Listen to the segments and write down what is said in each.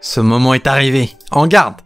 Ce moment est arrivé. En garde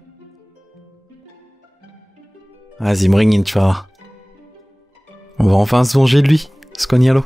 Vas-y, Mringin, tu vas voir. On va enfin se venger de lui, Sconialo.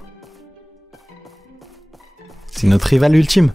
C'est notre rival ultime.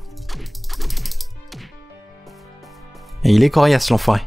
Et il est coriace, l'enfoiré.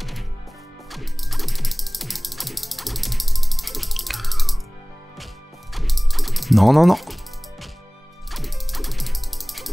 Non, non, non.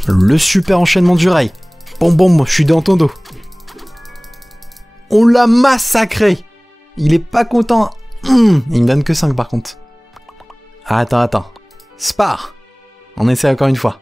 Le super enchaînement du rail. Bon, bon, je suis dans ton dos. On l'a massacré. Il est pas content. Hum, il me donne que 5 par contre. Attends, attends. Spar. On essaie encore une fois.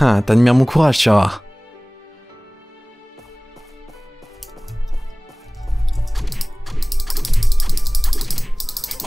Ah, t'admires mon courage, tu vas voir.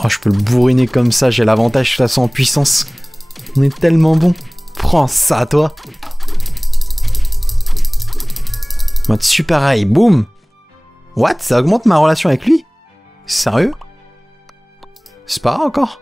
Oh, je peux le bourriner comme ça, j'ai l'avantage de toute façon en puissance. On est tellement bon. Prends ça, toi. Mode super high, boum What? Ça augmente ma relation avec lui? Sérieux? C'est pas encore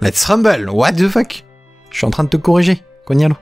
Let's rumble What the fuck? Je suis en train de te corriger, Cognalo.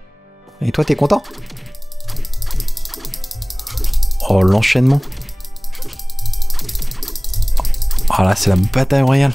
Et toi, t'es content? Oh, l'enchaînement. Oh là, c'est la bataille royale.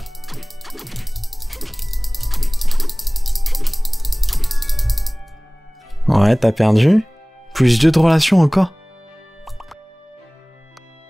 Ouais, t'as perdu. Plus deux de relations encore.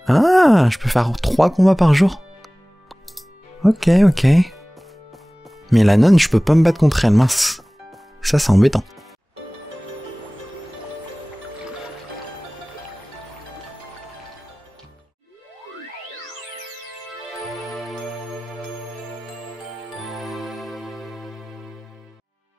Ah, je peux faire trois combats par jour. Ok, ok. Mais la nonne, je peux pas me battre contre elle, mince. Ça, c'est embêtant.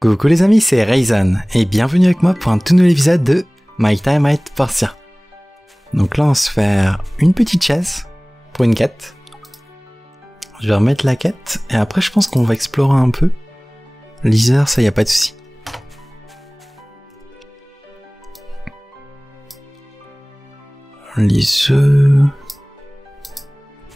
Coucou les amis, c'est Raisin et bienvenue avec moi pour un tout nouvel épisode de My Time at Portia. Donc là on se faire une petite chaise pour une quête. Je vais remettre la quête et après je pense qu'on va explorer un peu. Leaser, ça y a pas de souci. Liseux.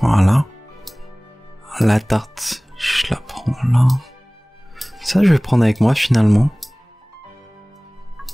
Voilà. La tarte, je la prends là. Ça, je vais prendre avec moi finalement.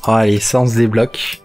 Oh, allez, ça, on se débloque.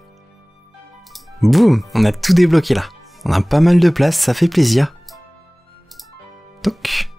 Boum On a tout débloqué là. On a pas mal de place, ça fait plaisir. Toc.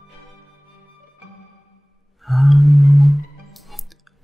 Hum.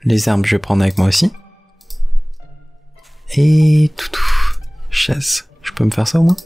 Les armes, je vais prendre avec moi aussi. Et tout. Chaise. Je peux me faire ça au moins?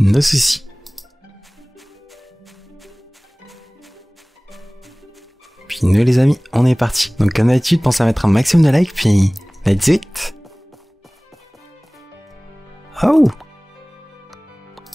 No souci. Nous les amis, on est parti. Donc comme d'habitude, pensez à mettre un maximum de likes, puis let's it. Oh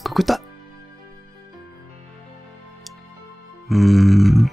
Coucou toi hmm.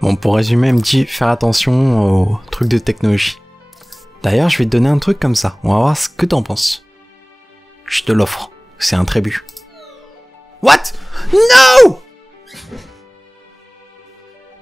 Bon, pour résumer, elle me dit faire attention aux trucs de technologie. D'ailleurs, je vais te donner un truc comme ça. On va voir ce que t'en penses. Je te l'offre. C'est un tribut. What? No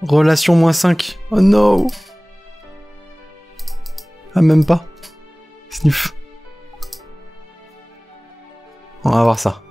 Relation moins 5. Oh no Ah, même pas. Sniff. On va voir ça.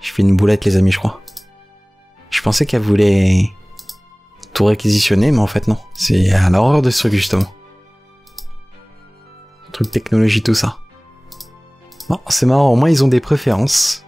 Je fais une boulette, les amis, je crois. Je pensais qu'elle voulait tout réquisitionner, mais en fait, non. C'est à l'horreur de ce truc, justement. Truc technologie, tout ça. Bon, c'est marrant, au moins ils ont des préférences.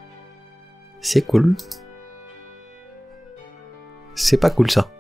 C'est cool. C'est pas cool ça.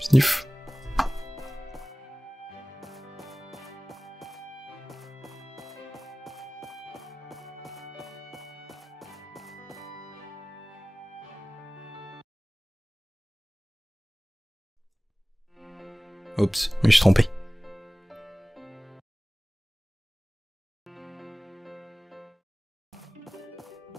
Sniff. Oups, mais je suis trompé.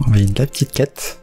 On va de la petite quête.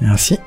Merci.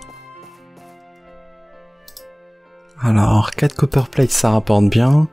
Alors, 4 copper plates, ça rapporte bien.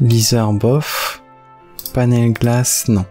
Laser bof. Panel glace, non.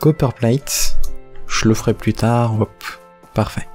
Copper plate. Je le ferai plus tard. Hop. Parfait.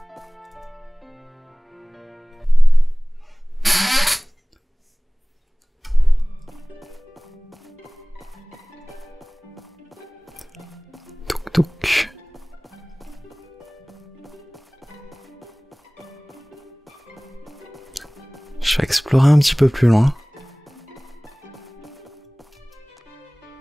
Je vais explorer un petit peu plus loin.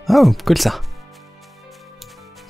Oh, cool ça.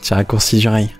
Petit raccourci rail.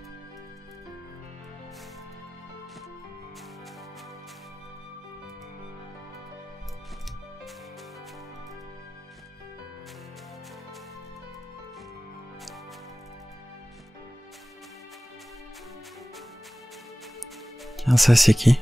Tiens, ça c'est qui?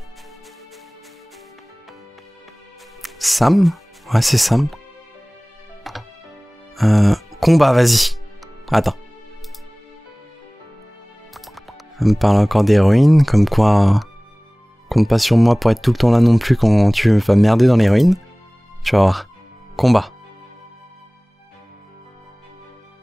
Sam Ouais, c'est Sam. Euh, combat, vas-y. Attends. Elle me parle encore d'héroïne, comme quoi... Compte pas sur moi pour être tout le temps là non plus quand tu vas merder dans l'héroïne. Tu vas voir. Combat.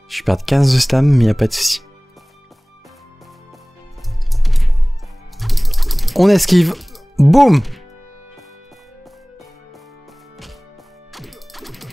Je perds 15 de stam, mais y a pas de souci. On esquive. Boum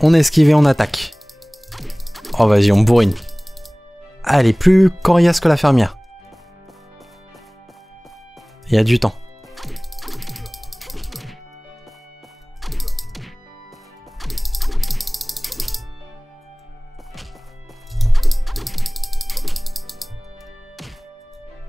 On esquive et on attaque. Oh vas-y, on bourrine. Ah, elle est plus coriace que la fermière. Il y a du temps.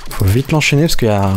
Faut vite l'enchaîner parce qu'il y a...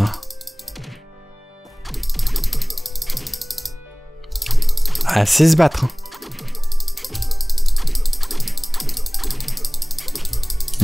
Ah, c'est se battre. hein.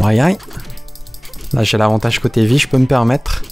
Aïe, aïe. Là, j'ai l'avantage côté vie, je peux me permettre.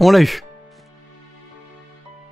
On l'a eu.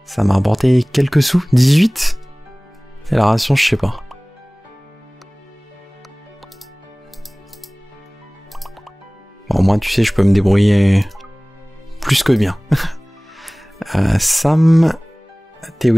Ça m'a rapporté quelques sous. 18 Et la ration, je sais pas. Bon, au moins, tu sais, je peux me débrouiller plus que bien. Euh, Sam, t'es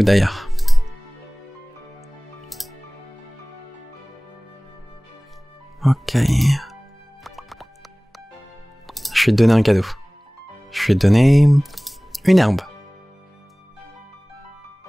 Ok. Je vais te donner un cadeau. Je vais te donner une herbe.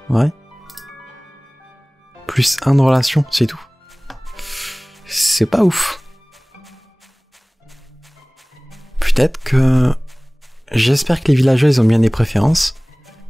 Ouais. Plus un de relation, c'est tout. C'est pas ouf. Peut-être que... J'espère que les villageois, ils ont bien des préférences.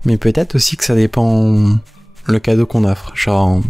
Mais peut-être aussi que ça dépend le cadeau qu'on offre. Genre...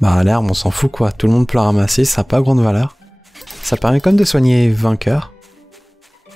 Bah l'herbe, on s'en fout quoi. Tout le monde peut la ramasser, ça n'a pas grande valeur. Ça permet quand même de soigner 20 cœurs.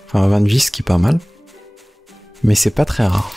Enfin 20 de vie, ce qui est pas mal. Mais c'est pas très rare.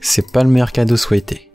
C'est pas le meilleur cadeau souhaité.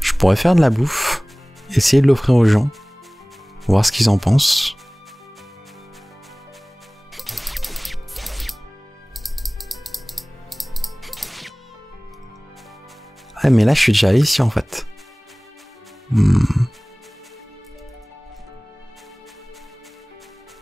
Je pourrais faire de la bouffe, essayer de l'offrir aux gens, voir ce qu'ils en pensent. Mais là, je suis déjà allé ici, en fait. Hmm.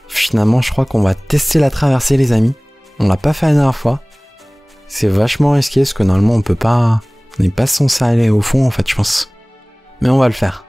Finalement, je crois qu'on va tester la traversée, les amis. On l'a pas fait la dernière fois. C'est vachement risqué, parce que normalement, on peut pas... On n'est pas censé aller au fond, en fait, je pense. Mais on va le faire.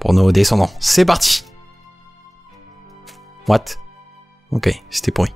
Pour nos descendants. C'est parti What? Ok, c'était pourri.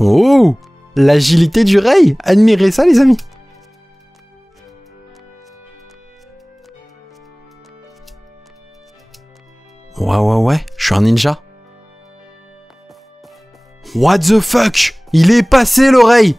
Oh L'agilité du Ray Admirez ça, les amis Ouais, ouais, ouais, je suis un ninja. What the fuck? Il est passé l'oreille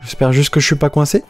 J'espère juste que je suis pas coincé.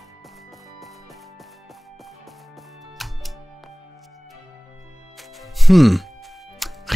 Hmm.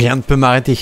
Rien ne peut m'arrêter.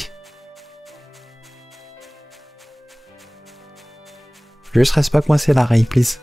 Juste reste pas coincé là, Ray, please.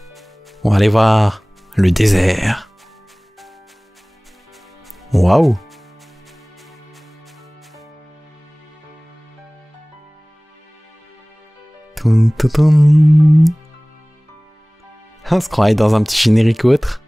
On va aller voir le désert. Waouh. On se croirait dans un petit générique ou autre.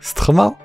C'est trop marrant.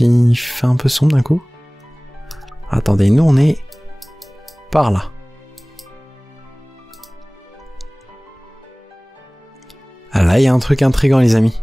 Il fait un peu sombre d'un coup. Attendez, nous on est par là. Ah là, il y a un truc intrigant, les amis.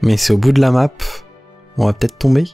Mais c'est au bout de la map. On va peut-être tomber.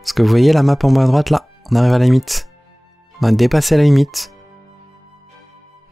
Parce que vous voyez la map en bas à droite, là On arrive à la limite. On a dépassé la limite.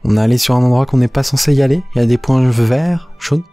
On est allé sur un endroit qu'on n'est pas censé y aller. Il y a des points verts, chauds.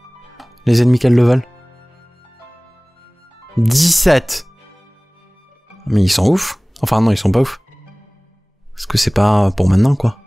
Les ennemis qu'elles le veulent. 17 Mais ils sont ouf. Enfin non, ils sont pas ouf. Parce que c'est pas pour maintenant, quoi.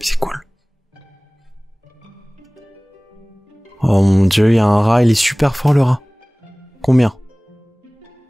C'est cool. Oh mon dieu, il y a un rat, il est super fort le rat. Combien?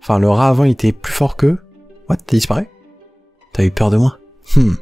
Enfin, le rat avant, il était plus fort que... What T'as disparu? T'as eu peur de moi? Hmm.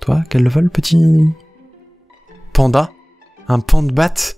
Toi, quel level, petit... Panda? Un panda bat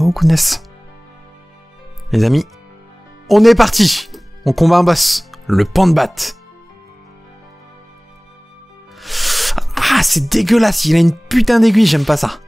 Oh, goodness. Les amis, on est parti. On combat un boss, le panda bat. Ah, c'est dégueulasse, il a une putain d'aiguille, j'aime pas ça.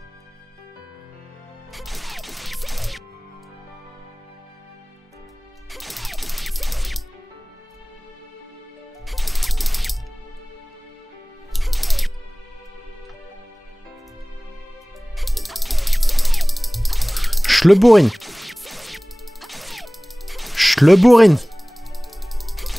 Schlebourine. Schlebourine.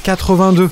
82.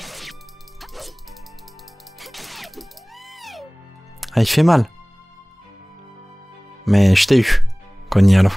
Ah, il fait mal. Mais je t'ai eu, Cognalo.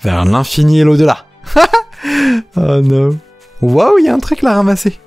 Vers l'infini et l'au-delà. oh non. Waouh, il y a un truc là à ramasser.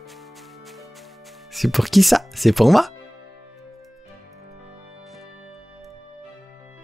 C'est pour qui ça? C'est pour moi?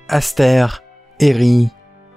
Aster, Eri,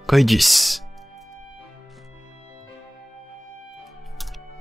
Coidus.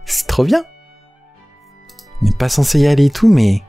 C'est trop bien. On n'est pas censé y aller et tout, mais...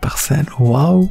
Parcelle, waouh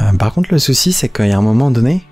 Euh, par contre, le souci, c'est qu'il y a un moment donné,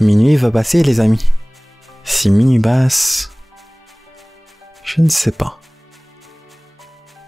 minuit va passer, les amis. Si minuit basse, je ne sais pas.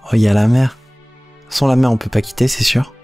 Oh, il y a la mer. Sans la mer, on peut pas quitter, c'est sûr.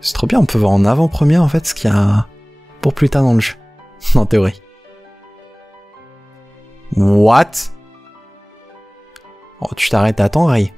C'est trop bien, on peut voir en avant-première, en fait, ce qu'il y a pour plus tard dans le jeu. en théorie. What? Oh, tu t'arrêtes à temps, Ray.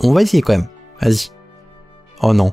On va essayer quand même. Vas-y. Oh non.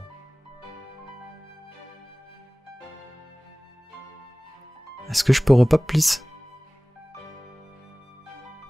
Est-ce que je peux repop, please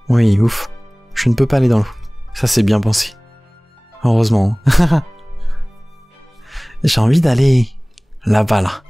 Oui, ouf. Je ne peux pas aller dans l'eau. Ça, c'est bien pensé. Heureusement. J'ai envie d'aller là-bas, là.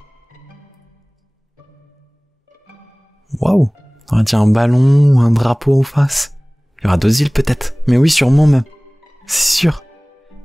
Waouh On va dire un ballon, un drapeau en face. Il y aura deux îles peut-être. Mais oui, sûrement même. C'est sûr.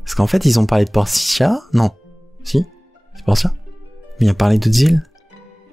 Parce qu'en fait, ils ont parlé de Portia. Non. Si C'est Portia Mais il a parlé de Zil.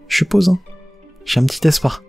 Je suppose, hein. J'ai un petit espoir.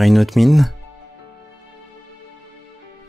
Une autre mine.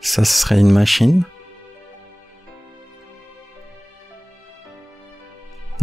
Ça, serait une machine.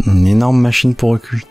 Une énorme machine pour recul.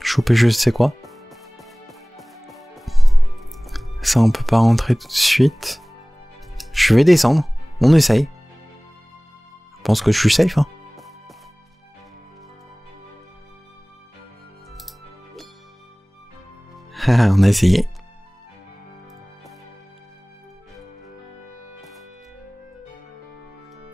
Choper je sais quoi. Ça, on peut pas rentrer tout de suite. Je vais descendre. On essaye. Je pense que je suis safe. Hein. on a essayé.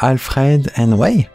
Alfred and Way.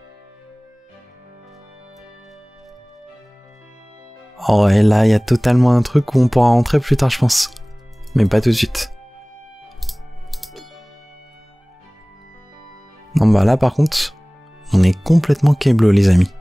Oh, et là, il y a totalement un truc où on pourra rentrer plus tard, je pense. Mais pas tout de suite. Non, bah là, par contre, on est complètement keblo, les amis.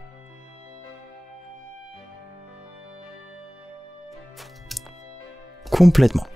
Complètement.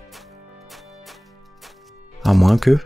À moins que...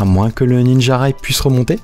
À moins que le Ninja Rai puisse remonter.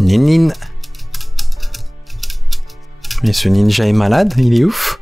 Nin Mais ce ninja est malade, il est ouf.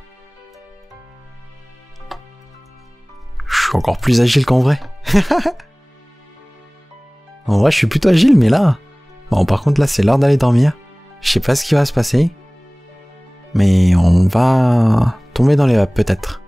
Je suis encore plus agile qu'en vrai. en vrai, je suis plutôt agile, mais là... Bon, par contre, là, c'est l'heure d'aller dormir. Je sais pas ce qui va se passer. Mais on va tomber dans les vapes, peut-être.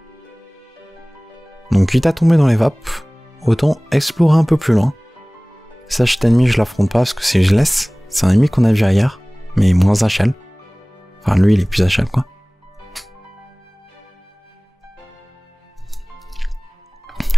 Donc, quitte à tomber dans les vapes, autant explorer un peu plus loin. Ça, cet ennemi, je l'affronte pas parce que si je laisse, c'est un ennemi qu'on a vu ailleurs, mais moins HL. Enfin, lui, il est plus HL, quoi.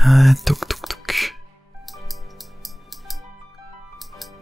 Ah, toc, toc, toc.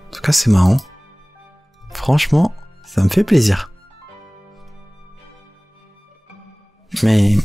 En tout cas, c'est marrant. Franchement, ça me fait plaisir. Mais...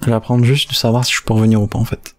Je vais apprendre juste de savoir si je peux revenir ou pas, en fait.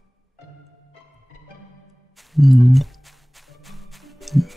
Hmm.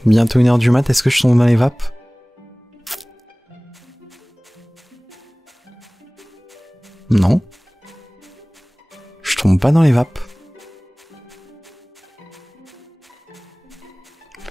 Bientôt une heure du mat, est-ce que je tombe dans les vapes? Non. Je tombe pas dans les vapes.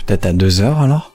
Peut-être à deux heures alors?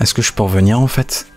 Est-ce que je peux revenir en fait?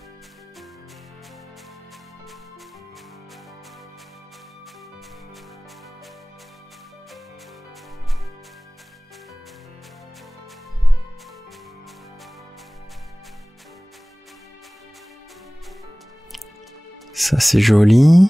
Ça c'est joli.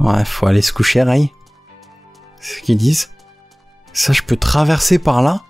Ouais, faut aller se coucher, Ray. C'est ce qu'ils disent. Ça, je peux traverser par là.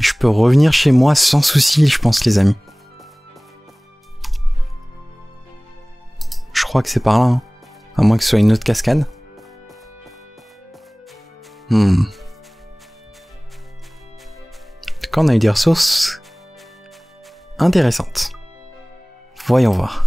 Je peux revenir chez moi sans souci, je pense, les amis. Je crois que c'est par là. Hein. À moins que ce soit une autre cascade. Hmm. Cas, on a eu des ressources intéressantes. Voyons voir.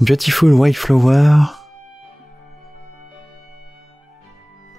Beautiful white flower.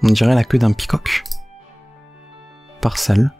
On dirait la queue d'un peacock. Parcelle.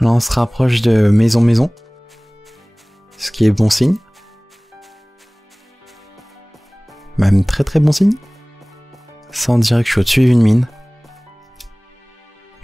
Là, on se rapproche de maison maison. Ce qui est bon signe. Même très très bon signe. Ça, on dirait que je suis au-dessus d'une mine.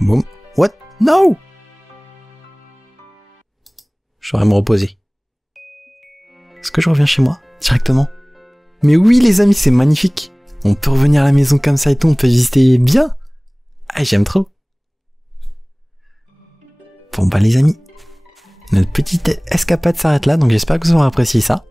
Boum. What? No! J'aurais me reposer. Est-ce que je reviens chez moi? Directement Mais oui les amis, c'est magnifique. On peut revenir à la maison comme ça et tout, on peut visiter bien. Ah, j'aime trop. Bon bah les amis, notre petite escapade s'arrête là, donc j'espère que vous aurez apprécié ça.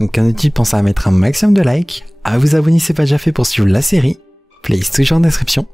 Donc comme d'habitude, pensez à mettre un maximum de likes, à vous abonner si ce n'est pas déjà fait pour suivre la série, playlist toujours en description.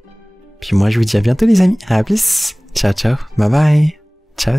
Puis moi je vous dis à bientôt les amis, à plus, ciao ciao, bye bye, ciao